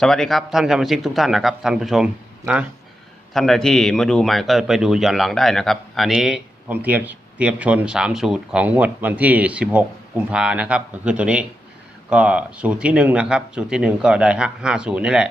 สวัสดีครับท่านสมาชิกทุกท่านนะครับท่านผู้ชมนะท่านใดที่มาดูใหม่ก็ไปดูย้อนหลังได้นะครับ อันนี้ผมเทียบเทียบชน 3 สูตรของงวดวันที่ 16 กุมภานะครับ ก็คือตัวนี้ก็สูตรที่หนึ่งนะครับสูตรที่หนึ่งก็ได้ห้าห้าศูนย์นี่แหละ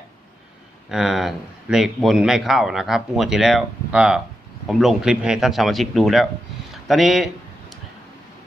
อ่าเลขบนไม่เข้านะครับ งวดที่แล้วก็ผมลงคลิปให้ท่านสมาชิกดูแล้ว ตอนนี้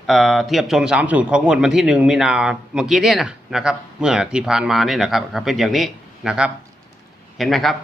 เอ่อเทียบชนสามสูตรของงวดวันที่หนึ่งมีนาเมื่อกี้เนี่ยนะนะครับ เมื่อที่ผ่านมาเนี่ยนะครับครับเป็นอย่างนี้ นะครับ เห็นไหมครับ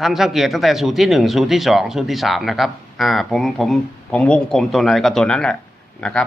ท่านสังเกตตั้งแต่สูตรที่หนึ่งสูตรที่สองสูตรที่สามนะครับอ่าผมผมผมวงกลมตัวไหนก็ตัวนั้นแหละนะครับ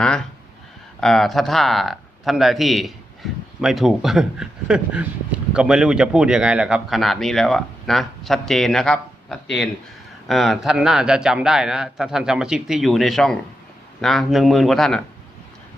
นะอ่าถ้าถ้าท่านใดที่ไม่ถูก ก็ไม่รู้จะพูดยังไงแหละครับ ขนาดนี้แล้วนะชัดเจนนะครับ ชัดเจนอ่ท่านน่าจะจำได้นะถ้าท่านสมาชิกที่อยู่ในช่องนะหนึ่งหมื่นกว่าท่านอะ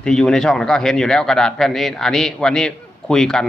ที่อยู่ในช่องนะก็เห็นอยู่แล้วกระดาษแผ่นนี้ อันนี้วันนี้ คุยกัน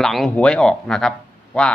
หลังหวยออกนะครับ ว่า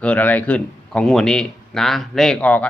เกิดอะไรขึ้นของงวดนี้นะ เลขออก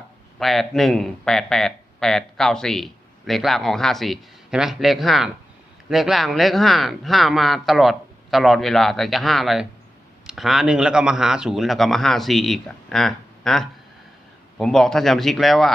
แปดหนึ่งแปดแปดแปดเก้าสี่เลขล่างออกห้าสี่เห็นไหมเลขห้าเลขล่างเลขห้าห้ามาตลอดตลอดเวลาแต่จะห้าอะไร หาหนึ่งแล้วก็มาหาศูนย์แล้วก็มาห้าสี่อีกอะนะผมบอกท่านสมาชิกแล้วว่า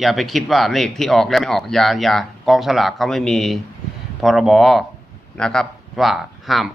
อย่าไปคิดว่าเลขที่ออกแล้วไม่ออกอย่าอย่ากองสลากเขาไม่มีพรบนะครับ ว่าห้าม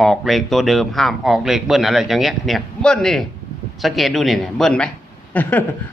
ออกเลขตัวเดิมห้ามออกเลขเบิ้ลอะไรอย่างเงี้ยเนี่ยเบิ้ลนี่สังเกตดูนี่เนี่ยเบิ้ลไหม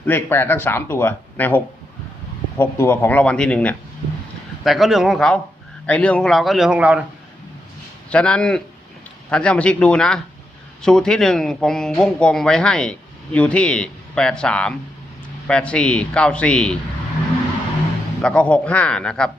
เลขแปดทั้งสามตัวในหกหกตัวของรางวัลที่หนึ่งเนี่ย แต่ก็เรื่องของเขาไอ้เรื่องของเราก็เรื่องของเรานะฉะนั้นท่านสมาชิกดูนะ สูตรที่หนึ่งผมวงกลมไว้ให้อยู่ที่แปดสามแปดสี่เก้าสี่แล้วก็หกห้านะครับ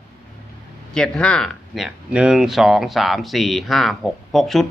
เจ็ดห้าเนี่ยหนึ่งสองสามสี่ห้าหกหกชุด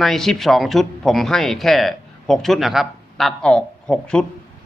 ในสิบสองชุดผมให้แค่หกชุดนะครับ ตัดออกหกชุด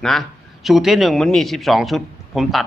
นะสูตรที่หนึ่งมันมีสิบสองชุด ผมตัด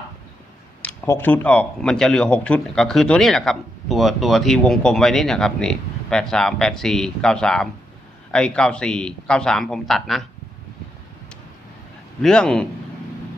หกชุดออกมันจะเหลือหกชุด ก็คือตัวนี้แหละครับ ตัวตัวที่วงกลมไว้นี่นะครับนี่แปดสามแปดสี่เก้าสามไอ้เก้าสี่เก้าสามผมตัดนะ เรื่อง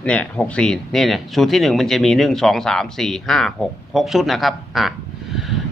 เนี่ยหกสี่นี่เนี่ยสูตรที่หนึ่งมันจะมีหนึ่งสองสามสี่ห้าหกหกชุดนะครับอะ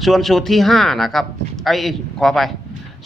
ส่วนสูตรที่ห้านะครับไอ้ขอไป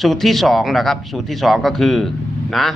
สูตรที่สองนะครับ สูตรที่สองก็คือนะ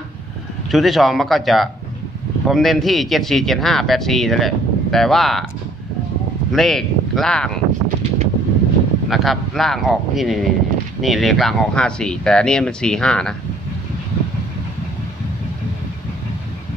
สูตรที่สองมันก็จะผมเน้นที่เจ็ดสี่เจ็ดห้าแปดสี่นั่นแหละแต่ว่าเลขล่างนะครับ ล่างออกนี่นี่นี่นี่เลขล่างออกห้าสี่แต่นี่มันสี่ห้านะ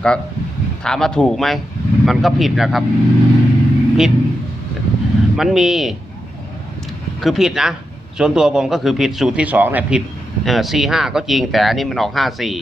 ก็ ถามว่าถูกไหม มันก็ผิดนะครับ ผิด มันมี คือผิดนะ ส่วนตัวผมก็คือผิดสูตรที่สองเนี่ยผิดเออสี่ห้าก็จริงแต่อันนี้มันออกห้าสี่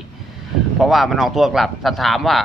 เพราะว่ามันออกตัวกลับ ถ้าถามว่า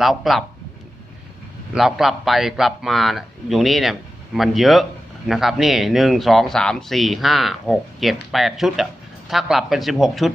เรากลับ เรากลับไปกลับมาอยู่นี่เนี่ย มันเยอะนะครับ นี่หนึ่งสองสามสี่ห้าหกเจ็ดแปดชุดอะถ้ากลับเป็นสิบหกชุด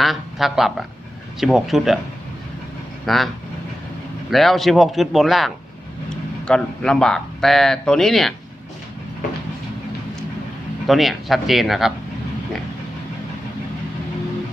นะ ถ้ากลับอะสิบหกชุดอะนะ แล้วสิบหกชุดบนล่าง ก็ลำบาก แต่ตัวนี้เนี่ย ตัวเนี้ยชัดเจนนะครับเนี่ย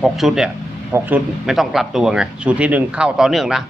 หกชุดเนี่ยหกชุดไม่ต้องกลับตัวไงสูตรที่หนึ่งเข้าต่อเนื่องนะ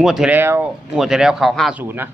งวดที่แล้วงวดที่แล้วเขาห้าศูนย์นะ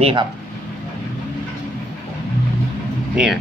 นี่ครับเนี่ย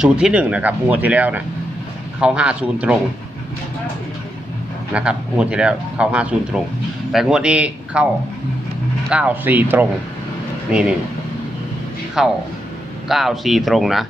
สูตรที่หนึ่งนะครับงวดที่แล้วนะเข้าห้าศูนย์ตรง นะครับงวดที่แล้วเข้าห้าศูนย์ตรง แต่งวดนี้เข้าเก้าสี่ตรง นี่นี่เข้าเก้าสี่ตรงนะ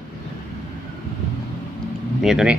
นี่ตัวนี้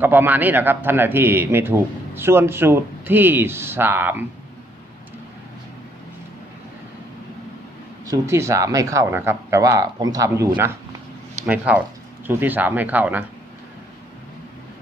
ก็ประมาณนี้นะครับ ท่านใดที่ไม่ถูกส่วนสูตรที่สามสูตรที่สามไม่เข้านะครับ แต่ว่าผมทำอยู่นะ ไม่เข้า สูตรที่สามไม่เข้านะ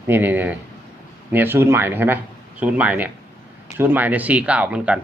นี่นี่นี่เนี่ยศูนย์ใหม่เห็นไหมศูนย์ใหม่เนี่ยศูนย์ใหม่ในสี่เก้าเหมือนกัน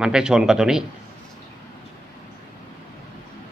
มันไปชนกับตัวนี้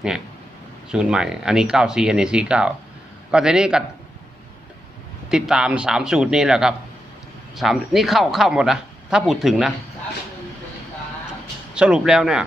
เนี่ยศูนย์ใหม่ อันนี้เก้าสี่อันนี้สี่เก้าก็แต่นี้ก็ติดตามสามสูตรนี้แหละครับสามนี่เข้าเข้าหมดนะถ้าพูดถึงนะ สรุปแล้วเนี่ย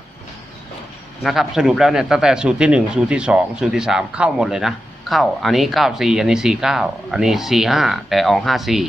นะครับ สรุปแล้วเนี่ยตั้งแต่สูตรที่หนึ่งสูตรที่สองสูตรที่สามเข้าหมดเลยนะ เข้า อันนี้เก้าสี่อันนี้สี่เก้าอันนี้สี่ห้าแต่ออกห้าสี่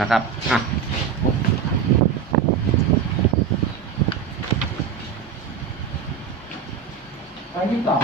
นะครับอะร้อยยี่สิบสอง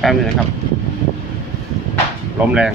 แป๊บนึงนะครับ ลมแรง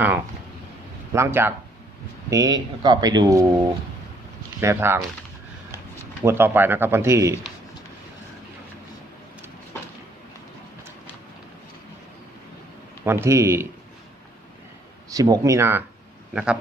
อ้าว หลังจากนี้ก็ไปดูแนวทางงวดต่อไปนะครับวันที่วันที่ 16 มีนา นะครับ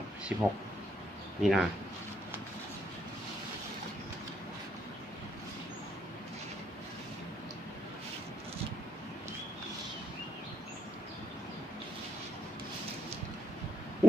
16 มีนา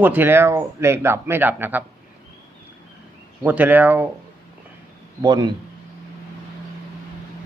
วดที่แล้วเลขดับไม่ดับนะครับ งวดที่แล้วบน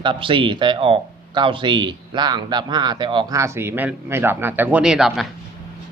ดับสี่แต่ออกเก้าสี่ล่างดับห้าแต่ออกห้าสี่ไม่ไม่ดับนะแต่งวดนี้ดับนะ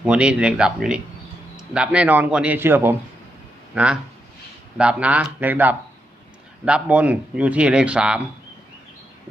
งวดนี้เลขดับอยู่นี่ดับแน่นอนงวดนี้เชื่อผม นะ ดับนะเลขดับ ดับบนอยู่ที่เลขสาม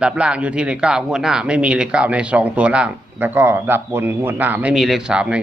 ดับล่างอยู่ที่เลขเก้างวดหน้า ไม่มีเลขเก้าในสองตัวล่าง แล้วก็ดับบนงวดหน้า ไม่มีเลขสามใน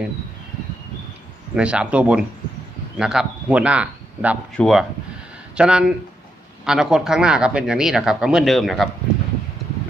ในสามตัวบนนะครับหัวหน้าดับชัวร์ฉะนั้นอนาคตข้างหน้าก็เป็นอย่างนี้นะครับ ก็เหมือนเดิมนะครับ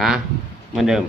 นะเหมือนเดิม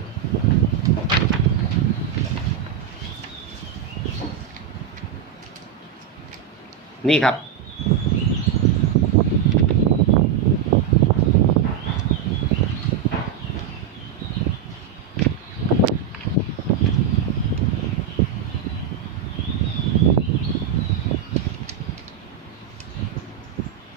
นี่ครับ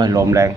อ้ยลมแรง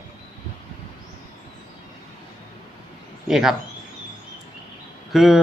นี่ครับ คือ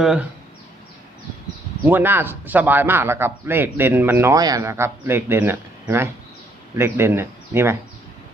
งวดหน้าสบายมากแล้วครับ เลขเด่นมันน้อยอะนะครับ เลขเด่นอะเห็นไหมเลขเด่นเนี่ยนี่ไหม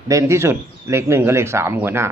เด่นที่สุดเลขหนึ่งกับเลขสามหัวหน้า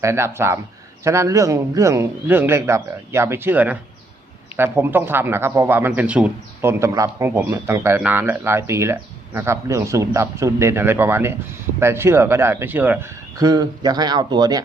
แต่ดับสามฉะนั้นเรื่องเรื่องเรื่องเลขดับ อย่าไปเชื่อนะแต่ผมต้องทำนะครับ เพราะว่ามันเป็นสูตรต้นตำรับของผมตั้งแต่นานและหลายปีแล้ว นะครับ เรื่องสูตรดับสูตรเด่นอะไรประมาณนี้แต่เชื่อก็ได้ไม่เชื่อ คืออยากให้เอาตัวเนี่ย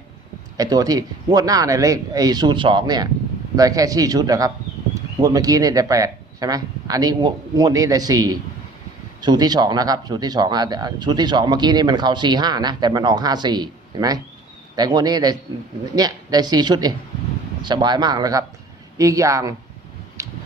ไอตัวที่งวดหน้าในเลขไอสูตรสองเนี่ย ได้แค่สี่ชุดนะครับ งวดเมื่อกี้เนี่ยได้แปดใช่ไหมอันนี้งวดนี้ได้สี่สูตรที่สองนะครับสูตรที่สองอะแต่สูตรที่สองเมื่อกี้นี่มันเข้าสี่ห้านะแต่มันออกห้าสี่เห็นไหมแต่งวดนี้ได้เนี่ยได้สี่ชุดเองสบายมากเลยครับ อีกอย่าง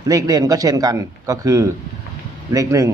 เลขเด่นก็เช่นกันก็คือเลขหนึ่ง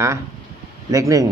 นะ เลขหนึ่ง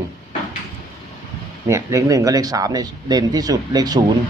เนี่ยเลขหนึ่งกับเลขสามเนี่ยเด่นที่สุดเลขศูนย์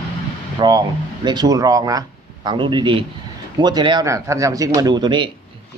รอง เลขศูนย์รองนะฟังดูดีๆ งวดที่แล้วนะ่ะท่านจำซิกมาดูตัวนี้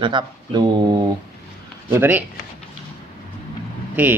นะครับ ดูดูตัวนี้ ที่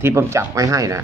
ที่ผมจับไว้ให้นะ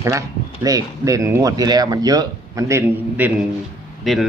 เห็นไหมเลขเด่นงวดที่แล้วมันเยอะมันเด่นเด่นเด่น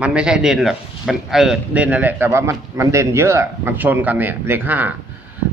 มันไม่ใช่เด่นหรอกมันเออเด่นนั่นแหละ แต่ว่ามันมันเด่นเยอะมันชนกันเนี่ย เลขห้า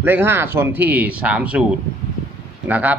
เลขห้าชนที่สามสูตรนะครับ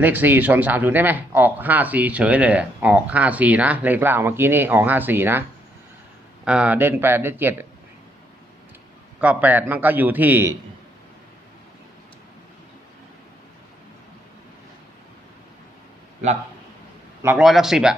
เลขสี่ชนสามสูตรได้ไหมออกห้าสี่เฉยเลย ออกห้าสี่นะเลขล่างเมื่อกี้นี่ออกห้าสี่นะอ่าเด่นแปดเด่นเจ็ดก็แปดมันก็อยู่ที่หลักหลักร้อยหลักสิบอะ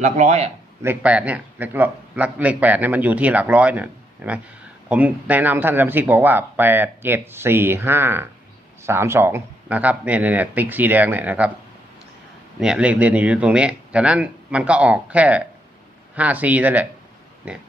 หลักร้อยอะเลขแปดเนี่ยเลขหลักเลขแปดเนี่ยมันอยู่ที่หลักร้อยเนี่ยเห็นไหมผมแนะนำท่านสมาชิกบอกว่าแปดเจ็ดสี่ห้าสามสองนะครับเนี่ยเนี่ยเนี่ยติ๊กสีแดงเนี่ยนะครับเนี่ยเลขเด่นอยู่ตรงนี้จากนั้นมันก็ออกแค่ห้าซีนั่นแหละเนี่ย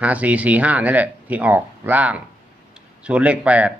ห้าสี่สี่ห้านั่นแหละที่ออกล่าง ส่วนเลขแปด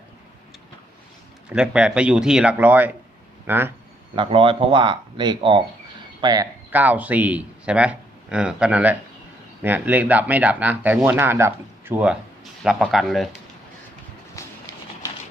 เลขแปดไปอยู่ที่หลักร้อยนะหลักร้อยเพราะว่าเลขออก แปดเก้าสี่ใช่ไหมเออก็นั่นแหละเนี่ยเลขดับไม่ดับนะ แต่งวดหน้าดับชัวร์รับประกันเลย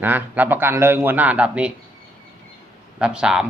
นะรับประกันเลยงวดหน้าดับนี้ ดับสาม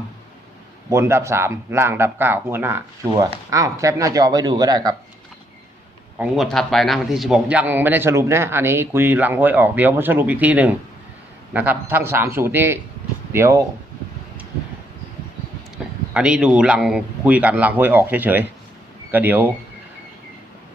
บนดับสามล่างดับเก้างวดหน้า ชัวร์อ้าวแคปหน้าจอไว้ดูก็ได้ครับ ของงวดถัดไปนะวันที่สิบกยังไม่ได้สรุปนะ อันนี้คุยลังห้วยออกเดี๋ยวมาสรุปอีกทีหนึ่งนะครับ ทั้งสามสูตรนี้เดี๋ยว อันนี้ดูลังคุยกันลังห้วยออกเฉยๆก็เดี๋ยว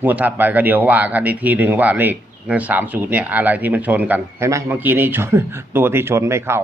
งวดถัดไปก็เดี๋ยวว่ากันอีกทีหนึ่งว่าเลขในสามสูตรเนี่ยอะไรที่มันชนกันเห็นไหมเมื่อกี้นี่ชนตัวที่ชนไม่เข้า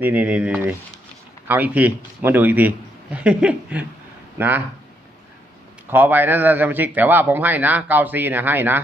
นี่นี่นี่นี่นี่เอาอีกทีมาดูอีกทีนะ ขอไปนะท่านสมาชิกแต่ว่าผมให้นะเก้าซีเนี่ยให้นะ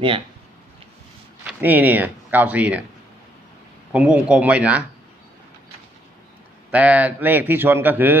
เนี่ย นี่นี่เก้าซีเนี่ย ผมวงกลมไว้นะ แต่เลขที่ชนก็คือ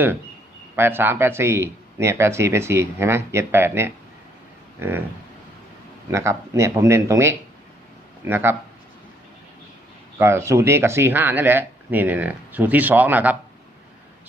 แปดสามแปดสี่เนี่ยแปดสี่แปดสี่เห็นไหมเจ็ดแปดเนี่ยนะครับ เนี่ยผมเน้นตรงนี้นะครับ ก็สูตรนี้กับสี่ห้านี่แหละนี่นี่นี่สูตรที่สองนะครับ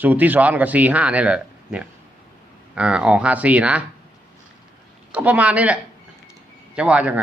สูตรที่สองกับสี่ห้านี่แหละ เนี่ย อ่าออกห้าสี่นะ ก็ประมาณนี้แหละ จะว่ายังไง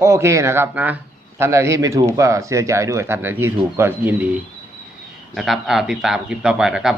โอเคนะครับนะท่านใดที่ไม่ถูกก็เสียใจด้วยท่านใดที่ถูกก็ยินดี นะครับติดตามคลิปต่อไปนะครับ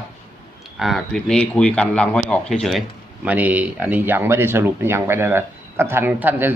คลิปนี้คุยกันลังห้อยออกเฉยๆมานี่อันนี้ยังไม่ได้สรุปยังไม่ได้เลยก็ท่านท่านจะ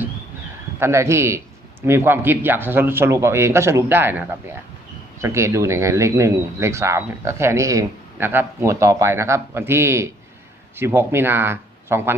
ท่านใดที่มีความคิดอยากสรุปสรุปเอาเองก็สรุปได้นะครับเนี่ยสังเกตดูเนี่ยไงเลขหนึ่งเลขสามก็แค่นี้เองนะครับงวดต่อไปนะครับ วันที่ 16 มีนา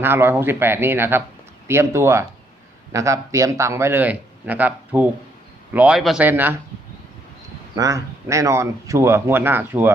2568 นี้นะครับ เตรียมตัวนะครับ เตรียมตังค์ไว้เลยนะครับ ถูกร้อยเปอร์เซ็นต์นะ นะ แน่นอนชัวร์งวดหน้าชัวร์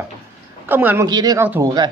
ก็เหมือนเมื่อกี้นี่เขาถูกไง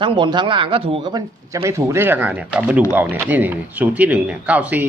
ทั้งบนทั้งล่างก็ถูกก็มันจะไม่ถูกได้ยังไงเนี่ยก็มาดูเอาเนี่ยนี่นี่นี่สูตรที่หนึ่งเนี่ยเก้าสี่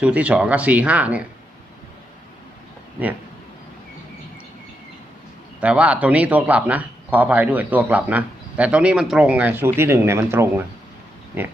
สูตรที่สองก็สี่ห้าเนี่ย เนี่ย แต่ว่าตัวนี้ตัวกลับนะขออภัยด้วยตัวกลับนะแต่ตัวนี้มันตรงไง สูตรที่หนึ่งเนี่ยมันตรงไงเนี่ย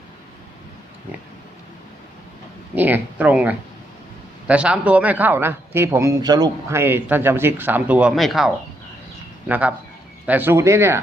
เนี่ยนี่ไงตรงไง แต่สามตัวไม่เข้านะ ที่ผมสรุปให้ท่านสมาชิกสามตัวไม่เข้านะครับ แต่สูตรนี้เนี่ย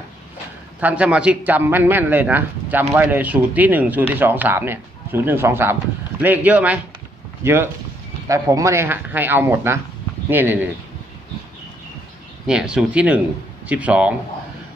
ท่านสมาชิกจำแม่นๆเลยนะจำไว้เลยสูตรที่หนึ่งสูตรที่สองสามเนี่ยสูตรหนึ่งสองสามเลขเยอะไหมเยอะ แต่ผมไม่ได้ให้เอาหมดนะนี่นี่นี่เนี่ยสูตรที่หนึ่งสิบสอง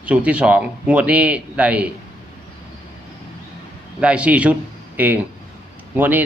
สูตรที่สองงวดนี้ได้ ได้สี่ชุดเอง งวดนี้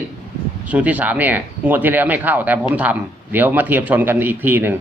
สูตรที่สามเนี่ยงวดที่แล้วไม่เข้า แต่ผมทำเดี๋ยวมาเทียบชนกันอีกทีหนึ่ง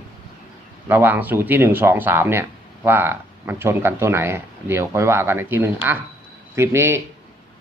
ระหว่างสูตรที่หนึ่งสองสามเนี่ย ว่ามันชนกันตัวไหน เดี๋ยวค่อยว่ากันในที่หนึ่งอะคลิปนี้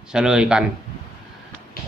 เฉลยกัน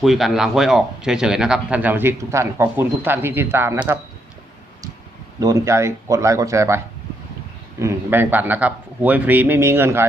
คุยกันหลังห้วยออกเฉยๆนะครับ ท่านสมาชิกทุกท่านขอบคุณทุกท่านที่ติดตามนะครับ โดนใจกดไลค์กดแชร์ไป อืมแบ่งปันนะครับหวยฟรีไม่มีเงินใคร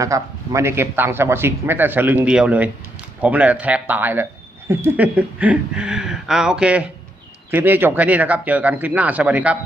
นะครับไม่ได้เก็บตังค์สมาชิกไม่แต่สลึงเดียวเลย ผมเลยแทบตายเลย อ่าโอเค คลิปนี้จบแค่นี้นะครับ เจอกันคลิปหน้าสวัสดีครับ